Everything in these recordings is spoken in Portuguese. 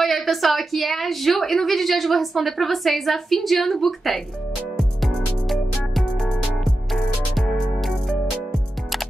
Oi, oi pessoal, aqui é a Ju e no vídeo de hoje eu vou responder pra vocês a fim de ano book tag.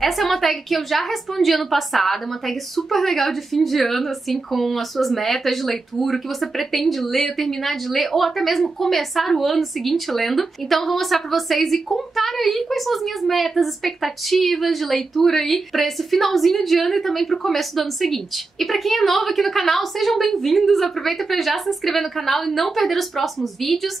Essa é uma tag que eu já respondi ano passado, é uma tag super legal de fim de ano, assim, com as suas metas de leitura, o que você pretende ler, terminar de ler, ou até mesmo começar o ano seguinte lendo. Então vou mostrar pra vocês e contar aí quais são as minhas metas, expectativas de leitura aí pra esse finalzinho de ano e também pro começo do ano seguinte. E pra quem é novo aqui no canal, sejam bem-vindos, aproveita pra já se inscrever no canal e não perder os próximos vídeos.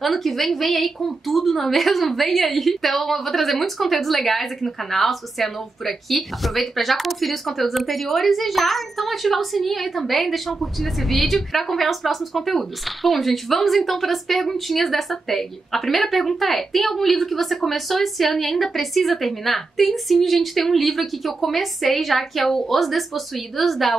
Ano que vem, vem aí com tudo, não é mesmo? Vem aí! Então eu vou trazer muitos conteúdos legais aqui no canal, se você é novo por aqui aqui. Aproveita para já conferir os conteúdos anteriores e já então ativar o sininho aí também, deixar um curtir nesse vídeo para acompanhar os próximos conteúdos. Bom, gente, vamos então para as perguntinhas dessa tag. A primeira pergunta é: tem algum livro que você começou esse ano e ainda precisa terminar? Tem sim, gente, tem um livro aqui que eu comecei já, que é o Os Despossuídos, da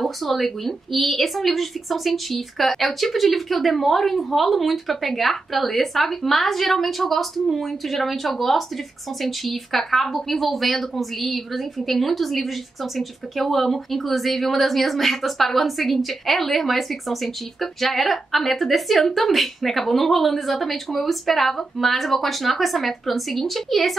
Ursula Le Guin. E esse é um livro de ficção científica. É o tipo de livro que eu demoro e enrolo muito para pegar para ler, sabe? Mas geralmente eu gosto muito, geralmente eu gosto de ficção científica, acabo me envolvendo com os livros, enfim, tem muitos livros de ficção científica que eu amo. Inclusive, uma das minhas metas para o ano seguinte é ler mais ficção científica. Já era a meta desse ano também, né? Acabou não rolando exatamente como eu esperava, mas eu vou continuar com essa meta pro ano seguinte. E esse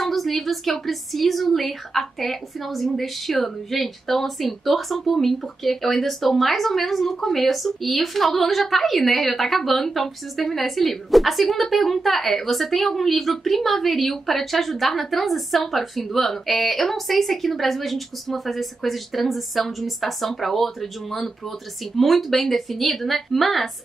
é um dos livros que eu preciso ler até o finalzinho deste ano, gente. Então, assim, torçam por mim, porque eu ainda estou mais ou menos no começo e o final do ano já tá aí, né? Já tá acabando, então preciso terminar esse livro. A segunda pergunta é: você tem algum livro primaveril para te ajudar na transição para o fim do ano? É, eu não sei se aqui no Brasil a gente costuma fazer essa coisa de transição de uma estação para outra, de um ano para outro, assim, muito bem definido, né? Mas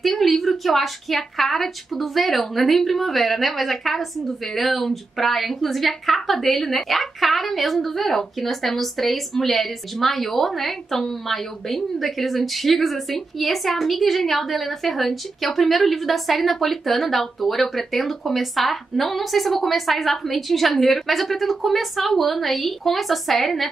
tem um livro que eu acho que é a cara, tipo, do verão, não é nem primavera, né? Mas a cara, assim, do verão, de praia. Inclusive a capa dele, né? É a cara mesmo do verão. Que nós temos três mulheres de maiô, né? Então, um maiô bem daqueles antigos, assim. E esse é a Amiga Genial da Helena Ferrante, que é o primeiro livro da série napolitana da autora. Eu pretendo começar, não, não sei se eu vou começar exatamente em janeiro, mas eu pretendo começar o ano aí com essa série, né?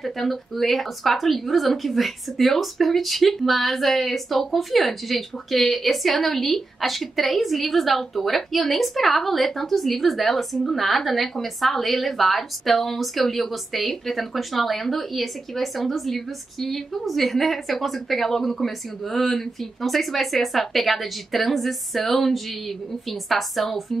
Pretendo ler os quatro livros ano que vem, se Deus permitir. Mas é, estou confiante, gente, porque esse ano eu li acho que três livros da autora e eu nem esperava ler tantos livros dela assim do nada, né? Começar a ler, ler vários. Então, os que eu li eu gostei, pretendo continuar lendo e esse aqui vai ser um dos livros que vamos ver, né? Se eu consigo pegar logo no comecinho do ano, enfim. Não sei se vai ser essa pegada de transição de, enfim, estação ou fim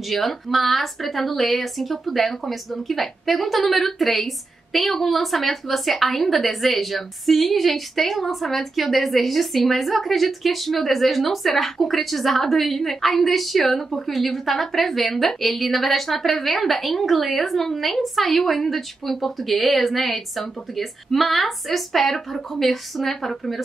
de ano, mas pretendo ler assim que eu puder no começo do ano que vem. Pergunta número 3. Tem algum lançamento que você ainda deseja? Sim, gente, tem um lançamento que eu desejo sim, mas eu acredito que este meu desejo não será concretizado aí, né? Ainda este ano, porque o livro tá na pré-venda. Ele, na verdade, tá na pré-venda em inglês, não nem saiu ainda, tipo, em português, né? Edição em português. Mas eu espero para o começo, né? Para o primeiro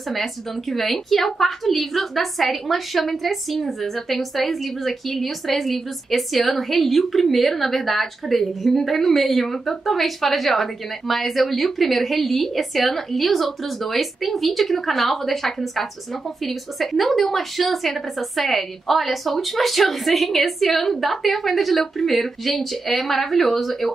semestre do ano que vem, que é o quarto livro da série Uma Chama Entre as Cinzas. Eu tenho os três livros aqui, li os três livros esse ano, reli o primeiro, na verdade. Cadê ele? Tá aí no meio, totalmente fora de ordem aqui, né? Né? Mas eu li o primeiro, reli esse ano, li os outros dois. Tem vídeo aqui no canal, vou deixar aqui nos cards se você não conferiu. Se você não deu uma chance ainda pra essa série, olha, sua última chance, hein? Esse ano dá tempo ainda de ler o primeiro. Gente, é maravilhoso, eu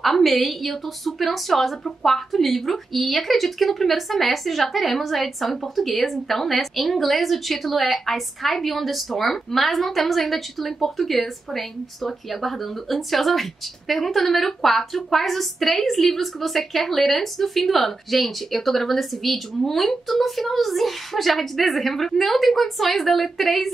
amei e eu tô super ansiosa pro quarto livro. E acredito que no primeiro semestre já teremos a edição em português, então, né? Em inglês o título é A Sky Beyond the Storm, mas não temos ainda título em português, porém estou aqui aguardando ansiosamente. Pergunta número 4: Quais os três livros que você quer ler antes do fim do ano. Gente, eu tô gravando esse vídeo muito no finalzinho já de dezembro. Não tem condições de eu ler três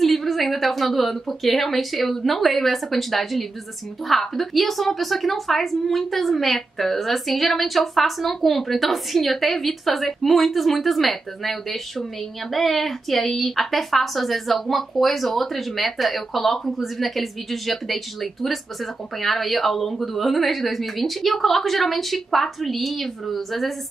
livros ainda até o final do ano, porque realmente eu não leio essa quantidade de livros assim muito rápido. E eu sou uma pessoa que não faz muitas metas. Assim, geralmente eu faço e não cumpro. Então, assim, eu até evito fazer muitas, muitas metas, né? Eu deixo meio em aberto e aí até faço às vezes alguma coisa ou outra de meta. Eu coloco, inclusive, naqueles vídeos de update de leituras que vocês acompanharam aí ao longo do ano, né, de 2020. E eu coloco geralmente quatro livros livros, às vezes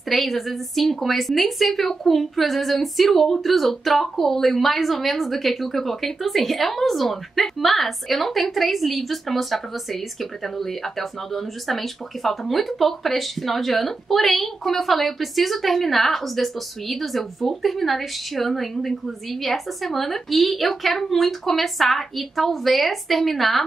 três, às vezes cinco, mas nem sempre eu cumpro, às vezes eu insiro outros, ou troco, ou leio mais ou menos do que aquilo que eu coloquei. Então, assim, é uma zona, né? Mas eu não tenho três livros para mostrar para vocês que eu pretendo ler até o final do ano, justamente porque falta muito pouco para este final de ano. Porém, como eu falei, eu preciso terminar Os Despossuídos, eu vou terminar este ano ainda, inclusive essa semana, e eu quero muito começar e talvez terminar,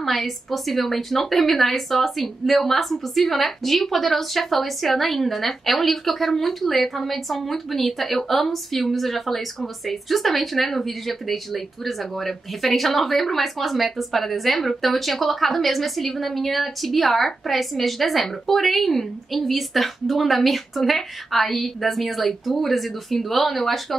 mas possivelmente não terminar e só, assim, ler o máximo possível, né? De O Poderoso Chefão esse ano ainda, né? É um livro que eu quero muito ler, tá numa edição muito bonita. Eu amo os filmes, eu já falei isso com vocês. Justamente, né, no vídeo de update de leituras agora, referente a novembro, mas com as metas para dezembro. Então eu tinha colocado mesmo esse livro na minha TBR para esse mês de dezembro. Porém, em vista do andamento, né, aí das minhas leituras e do fim do ano, eu acho que eu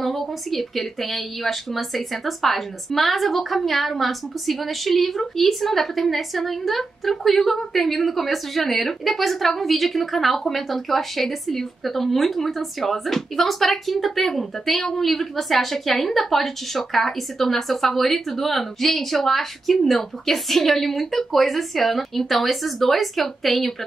não vou conseguir, porque ele tem aí, eu acho que umas 600 páginas. Mas eu vou caminhar o máximo possível neste livro e se não der para terminar esse ano ainda, tranquilo, termino no começo de janeiro. E depois eu trago um vídeo aqui no canal comentando o que eu achei desse livro, porque eu tô muito, muito ansiosa. E vamos para a quinta pergunta. Tem algum livro que você acha que ainda pode te chocar e se tornar seu favorito do ano? Gente, eu acho que não, porque assim, eu li muita coisa esse ano. Então, esses dois que eu tenho para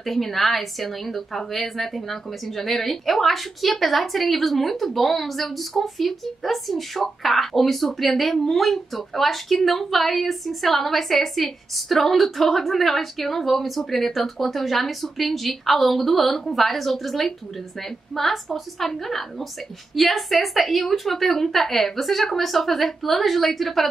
terminar esse ano ainda, ou talvez, né, terminar no começo de janeiro aí, eu acho que apesar de serem livros muito bons, eu desconfio que, assim, chocar ou me surpreender muito, eu acho que não vai, assim, sei lá, não vai ser esse estrondo todo, né? Eu acho que eu não vou me surpreender tanto quanto eu já me surpreendi ao longo do ano com várias outras leituras, né? Mas posso estar enganada, não sei. E a sexta e última pergunta é: você já começou a fazer planos de leitura para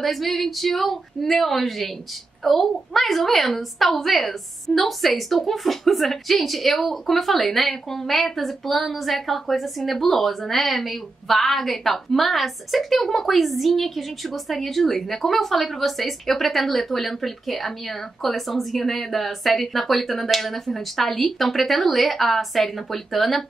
2021? Não, gente. Ou mais ou menos, talvez. Não sei, estou confusa. Gente, eu, como eu falei, né? Com metas e planos é aquela coisa assim nebulosa, né? Meio vaga e tal. Mas sempre tem alguma coisinha que a gente gostaria de ler, né? Como eu falei pra vocês, eu pretendo ler, tô olhando pra ele porque a minha coleçãozinha, né, da série napolitana da Helena Ferrante tá ali. Então pretendo ler a série napolitana,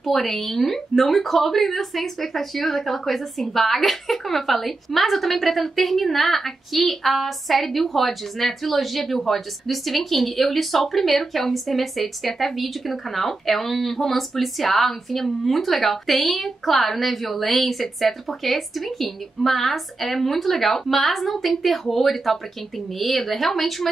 porém, não me cobrem, né? Sem expectativas, aquela coisa assim, vaga, como eu falei. Mas eu também pretendo terminar aqui a série Bill Hodges, né? A trilogia trilogia Bill Hodges do Stephen King. Eu li só o primeiro, que é o Mr. Mercedes, tem até vídeo aqui no canal. É um romance policial, enfim, é muito legal. Tem, claro, né, violência, etc, porque é Stephen King, mas é muito legal. Mas não tem terror e tal para quem tem medo, é realmente uma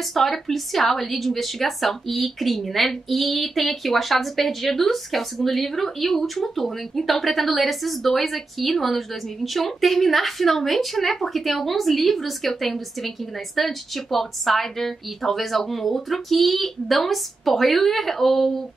história policial ali de investigação e crime, né? E tem aqui o Achados e Perdidos, que é o segundo livro, e o Último Turno. Então pretendo ler esses dois aqui no ano de 2021. Terminar finalmente, né? Porque tem alguns livros que eu tenho do Stephen King na estante, tipo Outsider e talvez algum outro que dão spoiler ou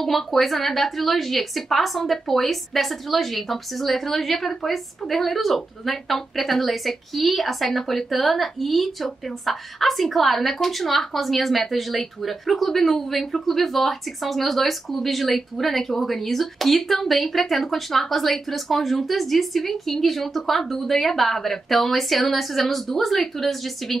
alguma coisa, né, da trilogia, que se passam depois dessa trilogia. Então preciso ler a trilogia para depois poder ler os outros, né? Então pretendo ler esse aqui, a série napolitana e deixa eu pensar. Assim, claro, né, continuar com as minhas metas de leitura pro Clube Nuvem, pro Clube Vórtice, que são os meus dois clubes de leitura, né, que eu organizo, e também pretendo continuar com as leituras conjuntas de Stephen King junto com a Duda e a Bárbara. Então, esse ano nós fizemos duas leituras de Stephen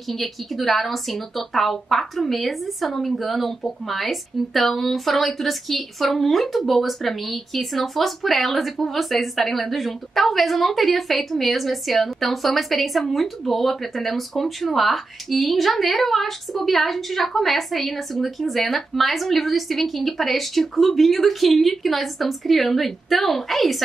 King aqui que duraram assim no total quatro meses, se eu não me engano, ou um pouco mais. Então foram leituras que foram muito boas para mim e que se não fosse por elas e por vocês estarem lendo junto, talvez eu não teria feito mesmo esse ano. Então foi uma experiência muito boa, pretendemos continuar. E em janeiro eu acho que se bobear a gente já começa aí na segunda quinzena mais um livro do Stephen King para este clubinho do King que nós estamos criando aí. Então é isso,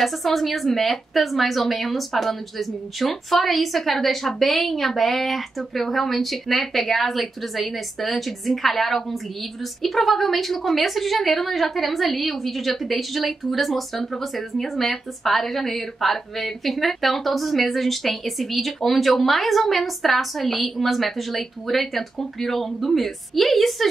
essas são as minhas metas mais ou menos para o ano de 2021. Fora isso, eu quero deixar bem aberto para eu realmente, né, pegar as leituras aí na estante, desencalhar alguns livros. E provavelmente no começo de janeiro nós já teremos ali o vídeo de update de leituras mostrando para vocês as minhas metas para janeiro, para fevereiro, enfim, né? Então todos os meses a gente tem esse vídeo onde eu mais ou menos traço ali umas metas de leitura e tento cumprir ao longo do mês. E é isso,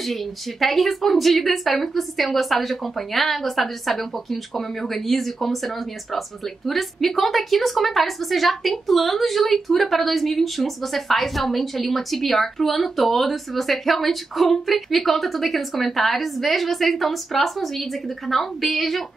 gente. Tag respondida. Espero muito que vocês tenham gostado de acompanhar, gostado de saber um pouquinho de como eu me organizo e como serão as minhas próximas leituras. Me conta aqui nos comentários se você já tem planos de leitura para 2021, se você faz realmente ali uma TBR pro ano todo, se você realmente cumpre. Me conta tudo aqui nos comentários. Vejo vocês então nos próximos vídeos aqui do canal. Um beijo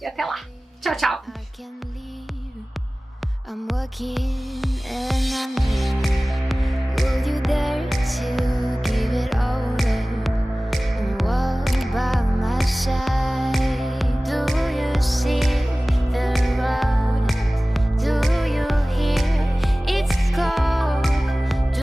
e até lá. Tchau, tchau.